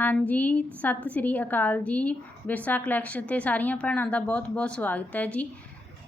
ਹਾਂਜੀ, ਸਤਿ ਸ੍ਰੀ ਅਕਾਲ ਜੀ। ਵਿਰਸਾ ਕਲੈਕਸ਼ਨ 'ਤੇ ਸਾਰੀਆਂ ਭੈਣਾਂ ਦਾ ਬਹੁਤ ਬਹੁਤ ਸਵਾਗਤ ਹੈ ਜੀ।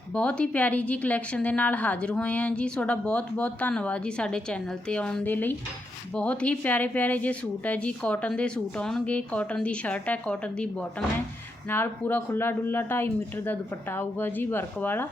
ਬਹੁਤ ਹੀ ਪਿਆਰੀ ਜੀ ਕਲੈਕਸ਼ਨ ਦੇ ਨਾਲ ਹਾਜ਼ਰ ਹੋਏ ਹਾਂ ਜੀ। ਤੁਹਾਡਾ ਬਹੁਤ ਬਹੁਤ ਧੰਨਵਾਦ ਜੀ ਸਾਡੇ ਚੈਨਲ 'ਤੇ ਆਉਣ ਦੇ ਲਈ। ਬਹੁਤ ਹੀ ਪਿਆਰੇ ਪਿਆਰੇ ਜੇ ਸੂਟ ਹੈ ਜੀ। ਕਾਟਨ ਦੇ ਸੂਟ ਆਉਣਗੇ। ਕਾਟਨ ਦੀ ਸ਼ਰਟ ਹੈ, ਕਾਟਨ ਦੀ ਬਾਟਮ ਹੈ। ਨਾਲ ਪੂਰਾ ਖੁੱਲਾ ਡੁੱਲਾ 2.5 ਮੀਟਰ ਦਾ ਦੁਪੱਟਾ ਆਊਗਾ ਜੀ ਵਰਕ ਵਾਲਾ।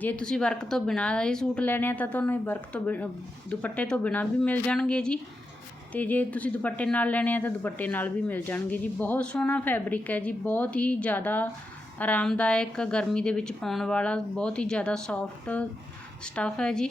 ਜੇ ਤੁਸੀਂ ਵਰਕ ਤੋਂ ਬਿਨਾਂ ਇਹ ਸੂਟ ਲੈਣੇ ਆ ਤਾਂ ਤੁਹਾਨੂੰ ਇਹ ਵਰਕ ਤੋਂ ਬਿ- ਦੁਪੱਟੇ ਤੋਂ ਬਿਨਾਂ ਵੀ ਮਿਲ ਜਾਣਗੇ ਜੀ। ਅਤੇ ਜੇ ਤੁਸੀਂ ਦੁਪੱਟੇ ਨਾਲ ਲੈਣੇ ਆ ਤਾਂ ਦੁਪੱਟੇ ਨਾਲ ਵੀ ਮਿਲ ਜਾਣਗੇ ਜੀ। ਬਹੁਤ ਸੋਹਣਾ ਫੈਬਰਿਕ ਹੈ ਜੀ, ਬਹੁਤ ਹੀ ਜ਼ਿਆਦਾ ਆਰਾਮਦਾਇਕ ਗਰਮੀ ਦੇ ਵਿੱਚ ਪਾਉਣ ਵਾਲਾ, ਬਹੁਤ ਹੀ ਜ਼ਿਆਦਾ ਸੌਫਟ ਸਟੱਫ ਹੈ ਜੀ।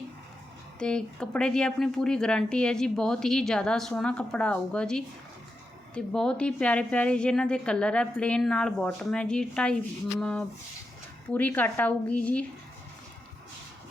ਅਤੇ ਕੱਪੜੇ ਦੀ ਆਪਣੀ ਪੂਰੀ ਗਾਰੰਟੀ ਹੈ ਜੀ, ਬਹੁਤ ਹੀ ਜ਼ਿਆਦਾ ਸੋਹਣਾ ਕੱਪੜਾ ਆਊਗਾ ਜੀ। ਅਤੇ ਬਹੁਤ ਹੀ ਪਿਆਰੇ ਪਿਆਰੇ ਜਿਹੇ ਇਹਨਾਂ ਦੇ ਕਲਰ ਹੈ ਪਲੇਨ ਨਾਲ ਬਾਟਮ ਹੈ ਜੀ, ਢਾਈ ਪੂਰੀ ਕੱਟ ਆਊਗੀ ਜੀ।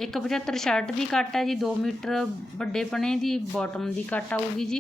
ਇੱਕ 75 ਸ਼ਰਟ ਦੀ ਕੱਟ ਹੈ ਜੀ 2 ਮੀਟਰ ਵੱਡੇ ਪਣੇ ਦੀ ਬਾਟਮ ਦੀ ਕੱਟ ਆਊਗੀ ਜੀ।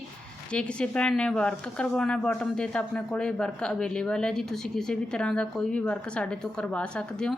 ਜੇ ਕਿਸੇ ਭੈਣ ਨੇ ਵਰਕ ਕਰਵਾਉਣਾ ਬਾਟਮ 'ਤੇ ਤਾਂ ਆਪਣੇ ਕੋਲੇ ਵਰਕ ਅਵੇਲੇਬਲ ਹੈ ਜੀ। ਤੁਸੀਂ ਕਿਸੇ ਵੀ ਤਰ੍ਹਾਂ ਦਾ ਕੋਈ ਵੀ ਵਰਕ ਸਾਡੇ ਤੋਂ ਕਰਵਾ ਸਕਦੇ ਹੋ।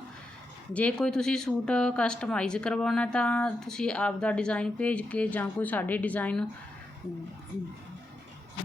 ਜੇ ਕੋਈ ਤੁਸੀਂ ਸੂਟ ਕਸਟਮਾਈਜ਼ ਕਰਵਾਉਣਾ ਤਾਂ ਤੁਸੀਂ ਆਪ ਦਾ ਡਿਜ਼ਾਈਨ ਭੇਜ ਕੇ ਜਾਂ ਕੋਈ ਸਾਡੇ ਡਿਜ਼ਾਈਨ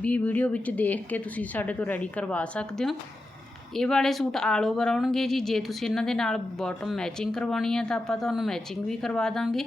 ਵੀ ਵੀਡੀਓ ਵਿੱਚ ਦੇਖ ਕੇ ਤੁਸੀਂ ਸਾਡੇ ਤੋਂ ਰੈਡੀ ਕਰਵਾ ਸਕਦੇ ਹੋ। ਇਹ ਵਾਲੇ ਸੂਟ ਆਲ ਓਵਰ ਆਉਣਗੇ ਜੀ। ਜੇ ਤੁਸੀਂ ਇਹਨਾਂ ਦੇ ਨਾਲ ਬਾਟਮ ਮੈਚਿੰਗ ਕਰਵਾਉਣੀ ਹੈ ਤਾਂ ਆਪਾਂ ਤੁਹਾਨੂੰ ਮੈਚਿੰਗ ਵੀ ਕਰਵਾ ਦਾਂਗੇ।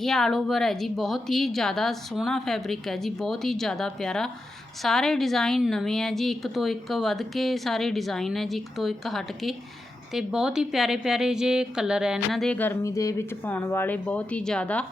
ਇਹ ਆਲ ਓਵਰ ਹੈ ਜੀ। ਬਹੁਤ ਹੀ ਜ਼ਿਆਦਾ ਸੋਹਣਾ ਫੈਬਰਿਕ ਹੈ ਜੀ। ਬਹੁਤ ਹੀ ਜ਼ਿਆਦਾ ਪਿਆਰਾ। ਸਾਰੇ ਡਿਜ਼ਾਈਨ ਨਵੇਂ ਹੈ ਜੀ। ਇੱਕ ਤੋਂ ਇੱਕ ਵੱਧ ਕੇ ਸਾਰੇ ਡਿਜ਼ਾਈਨ ਹੈ ਜੀ। ਇੱਕ ਤੋਂ ਇੱਕ ਹਟ ਕੇ। ਤੇ ਬਹੁਤ ਹੀ ਪਿਆਰੇ ਪਿਆਰੇ ਜੇ ਕਲਰ ਹੈ ਇਹਨਾਂ ਦੇ ਗਰਮੀ ਦੇ ਵਿੱਚ ਪਾਉਣ ਵਾਲੇ। ਬਹੁਤ ਹੀ ਜ਼ਿਆਦਾ,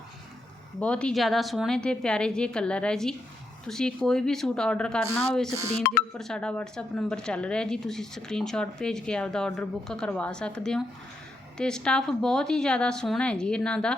ਬਹੁਤ ਹੀ ਜ਼ਿਆਦਾ ਸੋਹਣੇ ਤੇ ਪਿਆਰੇ ਜੇ ਕਲਰ ਹੈ ਜੀ। ਤੁਸੀਂ ਕੋਈ ਵੀ ਸੂਟ ਆਰਡਰ ਕਰਨਾ ਹੋਵੇ ਸਕਰੀਨ ਦੇ ਉੱਪਰ ਸਾਡਾ WhatsApp ਨੰਬਰ ਚੱਲ ਰਿਹਾ ਜੀ। ਤੁਸੀਂ ਸਕਰੀਨਸ਼ਾਟ ਭੇਜ ਕੇ ਆਪਦਾ ਆਰਡਰ ਬੁੱਕ ਕਰਵਾ ਸਕਦੇ ਹੋ। ਤੇ ਸਟੱਫ ਬਹੁਤ ਹੀ ਜ਼ਿਆਦਾ ਸੋਹਣਾ ਹੈ ਜੀ ਇਹਨਾਂ ਦਾ।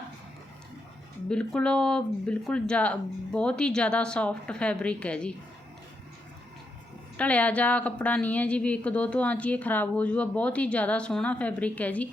ਬਿਲਕੁਲ ਬਿਲਕੁਲ ਜਾ, ਬਹੁਤ ਹੀ ਜ਼ਿਆਦਾ ਸੌਫਟ ਫੈਬਰਿਕ ਹੈ ਜੀ। ਢਲਿਆ ਜਾ ਕੱਪੜਾ ਨਹੀਂ ਹੈ ਜੀ, ਵੀ ਇੱਕ ਦੋ ਧੋਆਂ 'ਚ ਇਹ ਖਰਾਬ ਹੋ ਜੂਗਾ ਬਹੁਤ ਹੀ ਜ਼ਿਆਦਾ ਸੋਹਣਾ ਫੈਬਰਿਕ ਹੈ ਜੀ।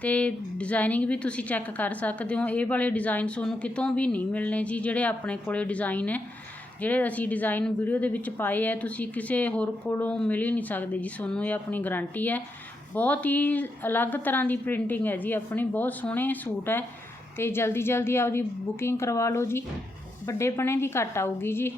ਤੇ ਡਿਜ਼ਾਈਨਿੰਗ ਵੀ ਤੁਸੀਂ ਚੈੱਕ ਕਰ ਸਕਦੇ ਹੋ। ਇਹ ਵਾਲੇ ਡਿਜ਼ਾਈਨ ਤੁਹਾਨੂੰ ਕਿਤੋਂ ਵੀ ਨਹੀਂ ਮਿਲਣੇ ਜੀ, ਜਿਹੜੇ ਆਪਣੇ ਕੋਲੇ ਡਿਜ਼ਾਈਨ ਹੈ। ਜਿਹੜੇ ਅਸੀਂ ਡਿਜ਼ਾਇਨ ਵੀਡੀਓ ਦੇ ਵਿੱਚ ਪਾਏ ਹੈ ਤੁਸੀਂ ਕਿਸੇ ਹੋਰ ਕੋਲੋਂ ਮਿਲ ਹੀ ਨਹੀਂ ਸਕਦੇ ਜੀ, ਤੁਹਾਨੂੰ ਇਹ ਆਪਣੀ ਗਰੰਟੀ ਹੈ। ਬਹੁਤ ਹੀ ਅਲੱਗ ਤਰ੍ਹਾਂ ਦੀ ਪ੍ਰਿੰਟਿੰਗ ਹੈ ਜੀ ਆਪਣੀ, ਬਹੁਤ ਸੋਹਣੇ ਸੂਟ ਹੈ ਤੇ ਜਲਦੀ ਜਲਦੀ ਆਪਦੀ ਬੁਕਿੰਗ ਕਰਵਾ ਲਓ ਜੀ ਵੱਡੇ ਪਣੇ ਦੀ ਘੱਟ ਆਊਗੀ ਜੀ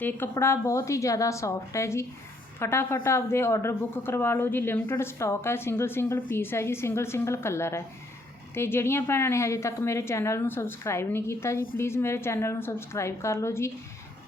ਤੇ ਕੱਪੜਾ ਬਹੁਤ ਹੀ ਜ਼ਿਆਦਾ ਸੌਫਟ ਹੈ ਜੀ। ਫਟਾਫਟ ਆਪਦੇ ਆਰਡਰ ਬੁੱਕ ਕਰਵਾ ਲਓ ਜੀ ਲਿਮਟਿਡ ਸਟਾਕ ਹੈ ਸਿੰਗਲ ਸਿੰਗਲ ਪੀਸ ਹੈ ਜੀ ਸਿੰਗਲ ਸਿੰਗਲ ਕਲਰ ਹੈ। ਤੇ ਜਿਹੜੀਆਂ ਭੈਣਾਂ ਨੇ ਹਜੇ ਤੱਕ ਮੇਰੇ ਚੈਨਲ ਨੂੰ ਸਬਸਕ੍ਰਾਈਬ ਨਹੀਂ ਕੀਤਾ ਜੀ ਪਲੀਜ਼ ਮੇਰੇ ਚੈਨਲ ਨੂੰ ਸਬਸਕ੍ਰਾਈਬ ਕਰ ਲਓ ਜੀ।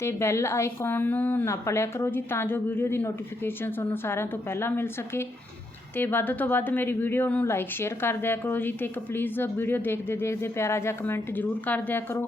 ਅਤੇ ਬੈਲ ਆਈਕੋਨ ਨੂੰ ਨੱਪ ਲਿਆ ਕਰੋ ਜੀ, ਤਾਂ ਜੋ ਵੀਡੀਓ ਦੀ ਨੋਟੀਫਿਕੇਸ਼ਨ ਤੁਹਾਨੂੰ ਸਾਰਿਆਂ ਤੋਂ ਪਹਿਲਾਂ ਮਿਲ ਸਕੇ। ਅਤੇ ਵੱਧ ਤੋਂ ਵੱਧ ਮੇਰੀ ਵੀਡੀਓ ਨੂੰ ਲਾਈਕ ਸ਼ੇਅਰ ਕਰ ਦਿਆ ਕਰੋ ਜੀ ਅਤੇ ਇੱਕ ਪਲੀਜ਼ ਵੀਡੀਓ ਦੇਖਦੇ ਦੇਖਦੇ ਪਿਆਰਾ ਜਿਹਾ ਕਮੈਂਟ ਜ਼ਰੂਰ ਕਰ ਦਿਆ ਕਰੋ।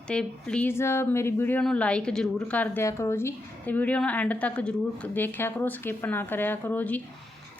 ਅਤੇ ਪਲੀਜ਼ ਮੇਰੀ ਵੀਡੀਓ ਨੂੰ ਲਾਈਕ ਜ਼ਰੂਰ ਕਰ ਦਿਆ ਕਰੋ ਜੀ ਅਤੇ ਵੀਡੀਓ ਨੂੰ ਐਂਡ ਤੱਕ ਜ਼ਰੂਰ ਦੇਖਿਆ ਕਰੋ ਸਕਿਪ ਨਾ ਕਰਿਆ ਕਰੋ ਜੀ।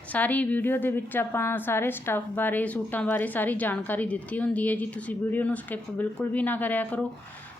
ਸਾਰੀ ਵੀਡੀਓ ਦੇ ਵਿੱਚ ਆਪਾਂ ਸਾਰੇ ਸਟੱਫ ਬਾਰੇ, ਸੂਟਾਂ ਬਾਰੇ ਸਾਰੀ ਜਾਣਕਾਰੀ ਦਿੱਤੀ ਹੁੰਦੀ ਹੈ ਜੀ, ਤੁਸੀਂ ਵੀਡੀਓ ਨੂੰ ਸਕਿਪ ਬਿਲਕੁਲ ਵੀ ਨਾ ਕਰਿਆ ਕਰੋ।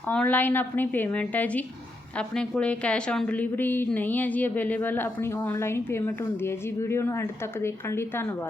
ਔਨਲਾਈਨ ਆਪਣੀ ਪੇਮੈਂਟ ਹੈ ਜੀ। ਆਪਣੇ ਕੋਲ ਕੈਸ਼ ਔਨ ਡਿਲੀਵਰੀ ਨਹੀਂ ਹੈ ਜੀ ਅਵੇਲੇਬਲ ਆਪਣੀ ਆਨਲਾਈਨ ਪੇਮੈਂਟ ਹੁੰਦੀ ਹੈ ਜੀ। ਵੀਡੀਓ ਨੂੰ ਐਂਡ ਤੱਕ ਦੇਖਣ ਲਈ ਧੰਨਵਾਦ।